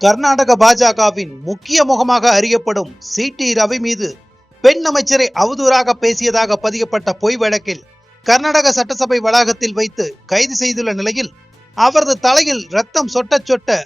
கர்நாடக பாஜகவின் முக்கிய முகமாக அறியப்படும் சி. டி. ரவி மீது பெண் அமைச்சரை அவதூறாக பேசியதாக பதியப்பட்ட பொய் வழக்கில் கர்நாடக சட்டசபை வளாகத்தில் வைத்து கைது செய்துள்ள நிலையில் அவரது தலையில் ரத்தம் சொட்ட சொட்ட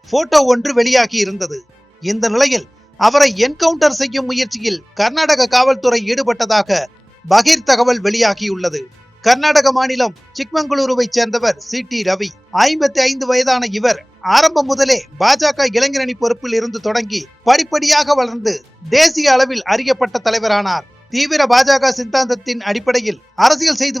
போட்டோ ஒன்று வெளியாகி இருந்தது. இந்த நிலையில் அவரை என்கவுண்டர் செய்யும் முயற்சியில் கர்நாடக காவல்துறை ஈடுபட்டதாக பகீர் தகவல் வெளியாகியுள்ளது. கர்நாடக மாநிலம் சிக்மங்களூருவைச் சேர்ந்தவர் சி. டி. ரவி ஐம்பத்தி ஐந்து வயதான இவர் ஆரம்பம் முதலே பாஜக இளைஞரணி பொறுப்பில் இருந்து தொடங்கி படிப்படியாக வளர்ந்து தேசிய அளவில் அறியப்பட்ட தலைவரானார். தீவிர பாஜக சித்தாந்தத்தின் அடிப்படையில் அரசியல் செய்து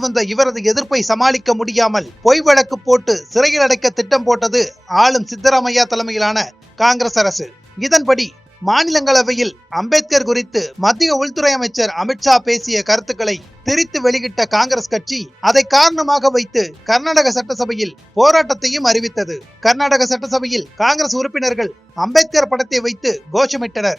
வந்த இவரது எதிர்ப்பை சமாளிக்க முடியாமல் பொய் வழக்கு போட்டு சிறையில் அடைக்க திட்டம் போட்டது ஆளும் சித்தராமையா தலைமையிலான காங்கிரஸ் அரசு. இதன்படி மாநிலங்களவையில் அம்பேத்கர் குறித்து மத்திய உள்துறை அமைச்சர் அமித்ஷா பேசிய கருத்துக்களை திரித்து வெளியிட்ட காங்கிரஸ் கட்சி அதை காரணமாக வைத்து கர்நாடக சட்டசபையில் போராட்டத்தையும் அறிவித்தது. கர்நாடக சட்டசபையில் காங்கிரஸ் உறுப்பினர்கள் அம்பேத்கர் படத்தை வைத்து கோஷமிட்டனர்.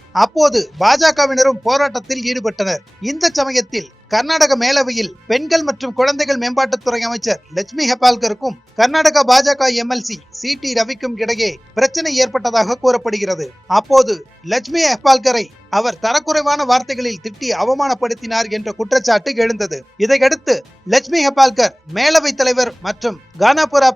அப்போது பாஜகவினரும் போராட்டத்தில் ஈடுபட்டனர். இந்த சமயத்தில் கர்நாடக மேலவையில் பெண்கள் மற்றும் குழந்தைகள் மேம்பாட்டுத்துறை அமைச்சர் லட்சுமி ஹெபால்கருக்கும் கர்நாடக பாஜக எம்எல்சி சி டி ரவிக்கும் இடையே பிரச்சனை ஏற்பட்டதாக கூறப்படுகிறது. அப்போது லட்சுமி ஹெபால்கரை அவர் தரக்குறைவான வார்த்தைகளில் திட்டி அவமானப்படுத்தினார் என்ற குற்றச்சாட்டு எழுந்தது. இதையடுத்து லட்சுமி ஹெபால்கர் மேலவை தலைவர் மற்றும் கானாபுரா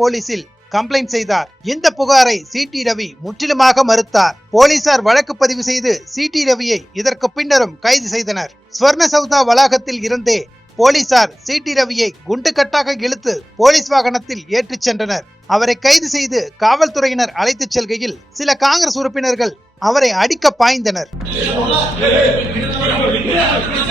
போலீசில் கம்ப்ளைண்ட் செய்தார். இந்த புகாரை சி டி ரவி முற்றிலுமாக மறுத்தார். போலீசார் வழக்கு பதிவு செய்து சி டி ரவியை இதற்கு பின்னரும் கைது செய்தனர். ஸ்வர்ண சௌதா வளாகத்தில் இருந்தே போலீசார் சி டி ரவியை குண்டுக்கட்டாக இழுத்து போலீஸ் வாகனத்தில் ஏற்றிச் சென்றனர். அவரை கைது செய்து காவல்துறையினர் அழைத்துச் செல்கையில் சில காங்கிரஸ் உறுப்பினர்கள் அவரை அடிக்க பாய்ந்தனர்.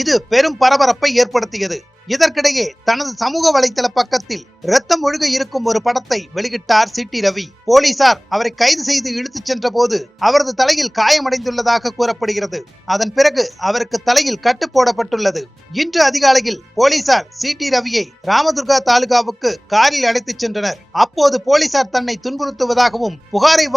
இது பெரும் பரபரப்பை ஏற்படுத்தியது. இதற்கிடையே தனது சமூக வலைதள பக்கத்தில் ரத்தம் ஒழுக இருக்கும் ஒரு படத்தை வெளியிட்டார் சிட்டி ரவி. போலீசார் அவரை கைது செய்து இழுத்துச் சென்ற போது அவரது தலையில் காயமடைந்துள்ளதாக கூறப்படுகிறது. அதன் பிறகு அவருக்கு தலையில் கட்டு போடப்பட்டுள்ளது. இன்று அதிகாலையில் போலீசார் சிடி ரவியை ராமதுர்கா தாலுகாவுக்கு காரில் அழைத்துச் சென்றனர். அப்போது போலீசார் தன்னை துன்புறுத்துவதாகவும் புகாரை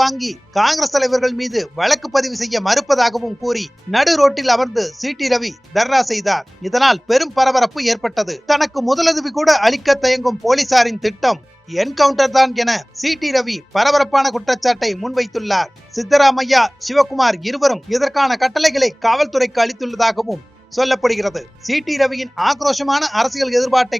வாங்கி காங்கிரஸ் தலைவர்கள் மீது வழக்கு பதிவு செய்ய மறுப்பதாகவும் கூறி நடு ரோட்டில் அமர்ந்து சிடி ரவி தர்ணா செய்தார். இதனால் பெரும் பரபரப்பு ஏற்பட்டது. தனக்கு முதலுதவி கூட அளிக்க தயங்கும் போலீசாரின் திட்டம் என்கவுண்டர் தான் என சி டி ரவி பரபரப்பான குற்றச்சாட்டை முன்வைத்துள்ளார். சித்தராமையா சிவகுமார் இருவரும் இதற்கான கட்டளைகளை காவல்துறைக்கு அளித்துள்ளதாகவும் சொல்லப்படுகிறது. சி டி ரவியின் ஆக்ரோஷமான அரசியல் எதிர்பார்ட்டை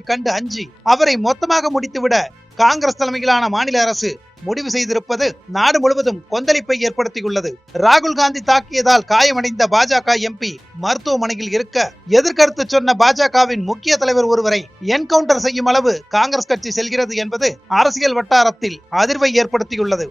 கண்டு அஞ்சி அவரை மொத்தமாக முடித்துவிட காங்கிரஸ் தலைமையிலான மாநில அரசு முடிவு செய்திருப்பது நாடு முழுவதும் கொந்தளிப்பை ஏற்படுத்தியுள்ளது. ராகுல் காந்தி தாக்கியதால் காயமடைந்த பாஜக எம்பி மருத்துவமனையில் இருக்க எதிர்கருத்து சொன்ன பாஜகவின் முக்கிய தலைவர் ஒருவரை என்கவுண்டர் செய்யும் அளவு காங்கிரஸ் கட்சி செல்கிறது என்பது அரசியல் வட்டாரத்தில் அதிர்வை ஏற்படுத்தியுள்ளது.